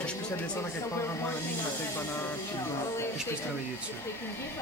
que je puisse la descendre à quelque part vraiment mis ma tête bonheur, puis que je puisse travailler dessus.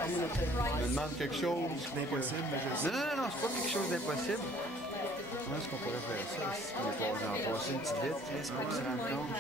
Je me demande quelque chose. D'impossible, mais je sais. Non, non, non, c'est pas quelque chose d'impossible. Comment est-ce qu'on pourrait faire ça? Est-ce qu'on est pas en passer une petite vite, c'est pas que se rendre compte?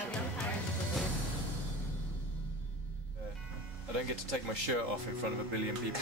I don't get to take my shirt off in front of a billion people.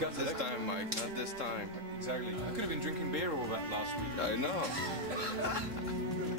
Not this time, Mike. Not this time. Exactly. I could have been drinking beer all that last week. I know.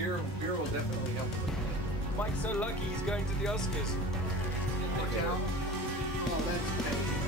Beer, beer will definitely help. Mike's so lucky he's going to the Oscars. Oh,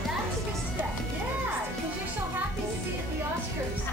that's a good step, yeah, because you're so happy to see at the Oscars.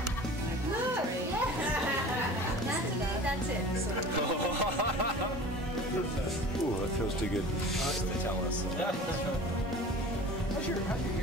Look, yes. That's, that's it. So, Ooh, that feels too good. tell us. How's your, how's your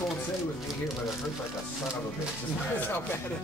always. Mike won't say with me here, but it hurts like a son of a bitch. That's how bad it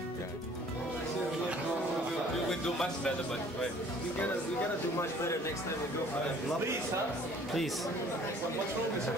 We will do much better, but wait. We gotta, we gotta do much better next time we go for that. Please, huh? Please. What's wrong with you?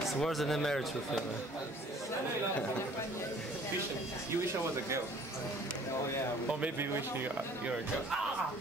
It's worse than a marriage with him. You wish I was a girl. Oh yeah. Or maybe you wish you, you're a girl. Ah!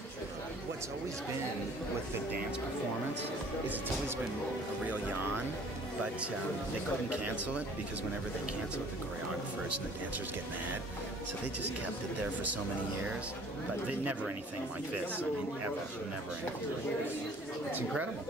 What's always been with the dance performance is it's always been a real yawn, but um, they couldn't cancel it because whenever they cancel it, the choreographers and the dancers get mad. So they just kept it there for so many years, but they never anything like this. I mean, ever, never anything like. It's incredible.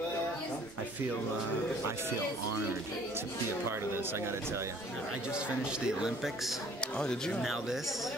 I feel, uh, I feel honored to be a part of this. I got to tell you, I just finished the Olympics. Oh, did you? Now this.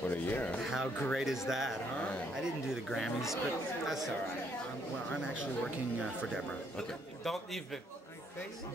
What a year. How great is that, huh? I didn't do the Grammys, but that's all right. Um, well, I'm actually working uh, for Deborah. Okay. Don't even.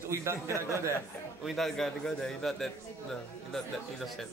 We're not gonna go there. We're not gonna go there. You're not that. No, you're not that innocent.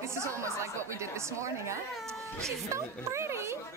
This is almost like what we did this morning, huh? She's so pretty.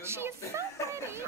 She is so pretty.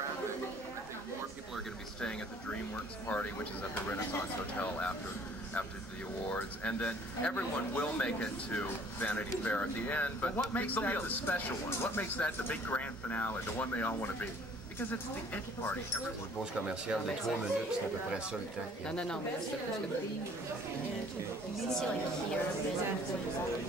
More people are going to be staying at the DreamWorks party, which is at the Renaissance Hotel after after the awards, and then everyone will make it to Vanity Fair at the end. But what makes that the special one? What makes that the big grand finale, the one they all want to be? Because it's the end party. Everyone Une pause commerciale de 3 minutes, c'est à peu près ça le temps. Non, non, non, mais c'est plus que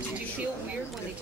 did you feel weird when they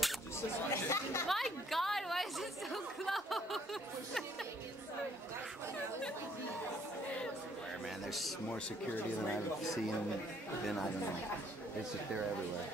My God, why is it so close? Where, man, there's more security than I've seen. Than I don't know. It's just they're everywhere.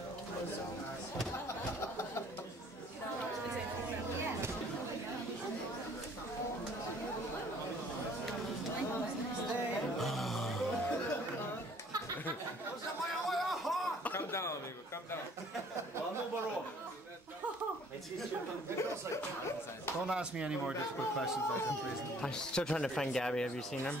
Ask me any more difficult questions like that, please. I'm still trying to find Gabby. Have you seen him?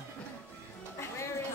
where is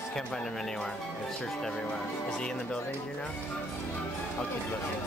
Just can't find him anywhere. I've searched everywhere. Is he in the building? Do you know? I'll keep looking.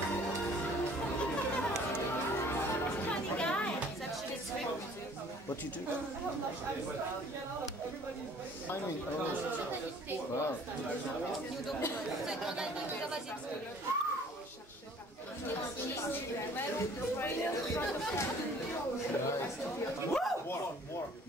funny guy. Except she did What do you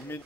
do?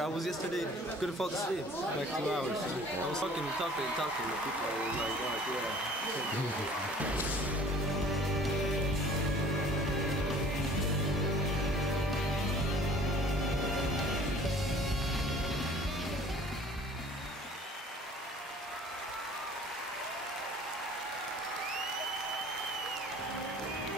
I was yesterday, couldn't fall asleep, like two hours. I was fucking talking talking to people. Was like, oh, yeah.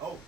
Oh.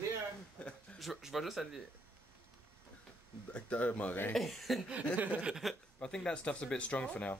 Je, je vais juste aller. Docteur Morin. I think that stuff's a bit strong for now.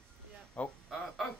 Oh. Uh, oh.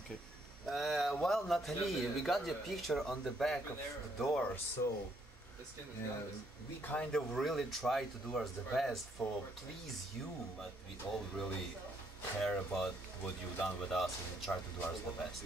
Okay. Uh, well, Natalie, we got your picture on the back of the door, so uh, we kind of really try to do us the best for please you, but we all really care about what you've done with us and we try to do us the best.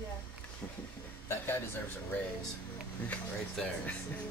Yeah. That guy deserves a raise. Right there.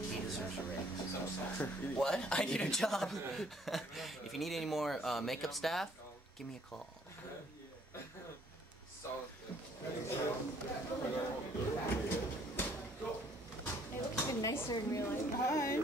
He deserves a raise. What? I need a job. if you need any more uh, makeup staff, give me a call. They look even nicer in real life. Hi.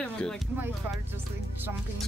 It. Good. I'm like, My heart just like jumping.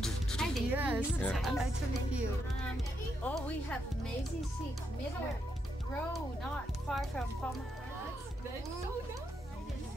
Yes, Yeah. I actually feel. Um, oh, we have amazing seats, middle row, not far from Palmer.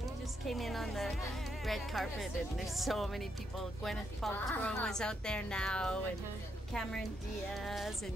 We just came in on the red carpet, and there's so many people. Gwyneth Paltrow was out there now, and Cameron Diaz, and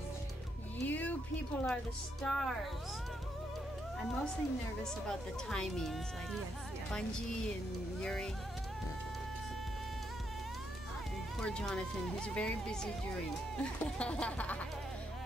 you people are the stars. I'm mostly nervous about the timings, like Bungie and Yuri. And poor Jonathan, who's a very busy Yuri.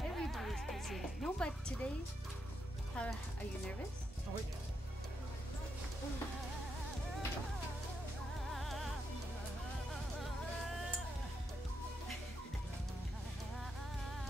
Everybody's busy. No, but today, how, are you nervous? Oh,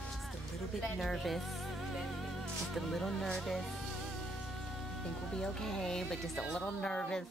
just a little bit nervous. Just a little nervous. I think we'll be okay, but just a little nervous.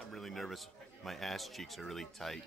I'm really nervous. My ass cheeks are really tight.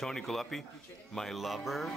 Tony Colupi, my lover.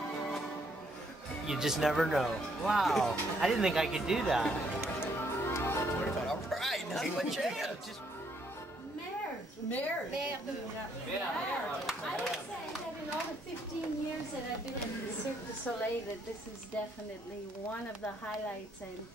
You just never know. Wow, I didn't think I could do that. All right, that's my jam. Just Merde. Merde. I would say that in all the 15 years that I've been at the Cirque du Soleil, that this is definitely one of the highlights. And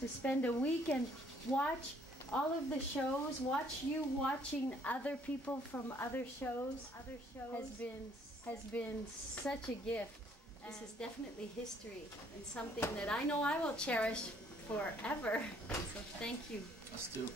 to spend a week and watch all of the shows, watch you watching other people from other shows, other shows has been has been such a gift. This is definitely history and something that I know I will cherish forever. So thank you. Let's do.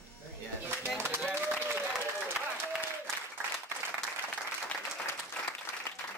Yeah.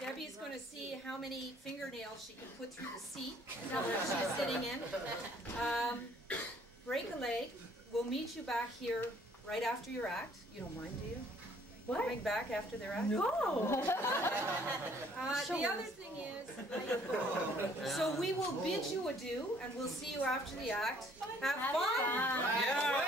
Debbie is going to see how many fingernails she can put through the seat that she's sitting in. Um, break a leg. We'll meet you back here right after your act. You don't mind, do you? What? Coming back after their act? No. Uh, the other thing is, so we will bid you adieu, and we'll see you after the act. Have fun. Yeah.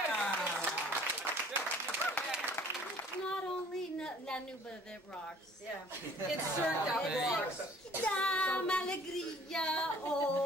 Not only na- La Nouba that rocks. Yeah. It's Cirque that rocks. Dame alegría, oh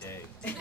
day.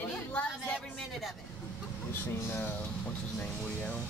And he loves every minute of it. You seen, uh, what's his name, Woody Allen?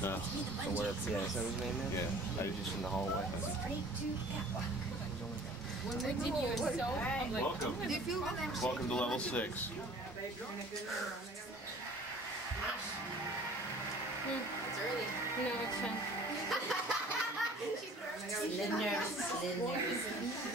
No. Or whatever, yeah, is that his name is? Yeah. I was just in the hallway. When they did you so, like, Welcome. Do you feel when I'm Welcome to level six. It's early. No, it's fine. Little nervous, little nervous.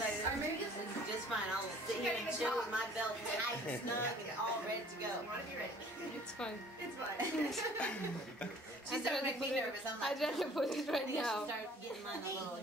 Or maybe just fine. I'll sit here and chill with my belt tight and snug and all ready to go. I want to be ready. It's fine. It's fine. She's starting to make me nervous. I'm like, I'd rather oh. put it right I think I now. start getting mine a little.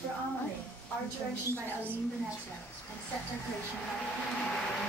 For Amelie. Art direction by Aline Vanessa, and set decoration by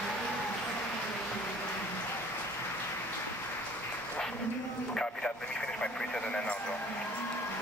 Copy that. Let me finish my preset and then I'll go.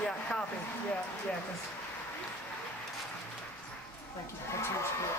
Yeah, copy. Yeah, yeah, because. Thank you. That's your script.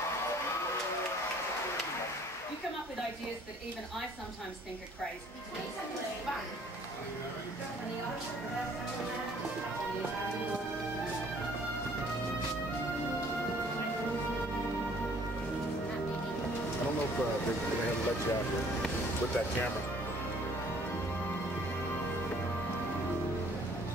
You come up with ideas that even I sometimes think are crazy. I don't know if uh, they're going to have let you out here with that camera.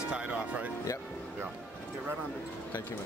That's tied off, right? Yep. Yeah. Get right under. Thank you, man.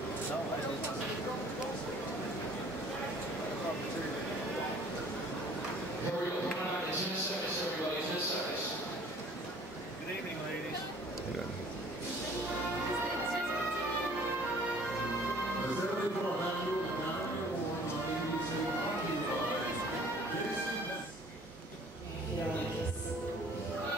Good evening, ladies. We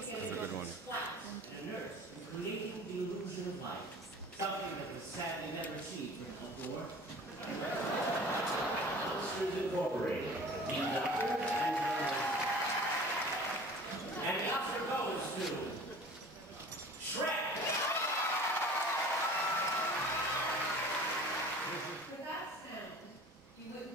That's a good one.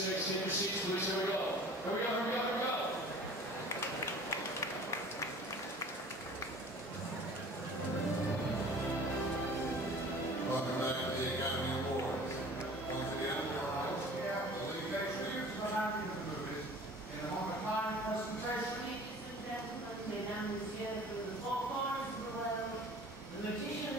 six, number 16.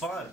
Fun.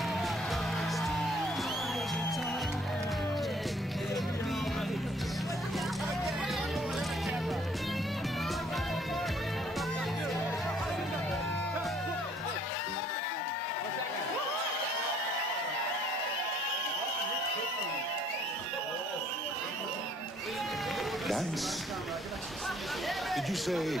Say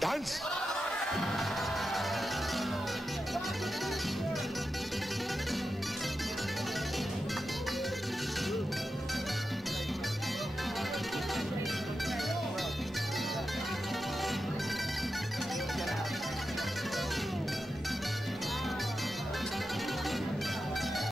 dance?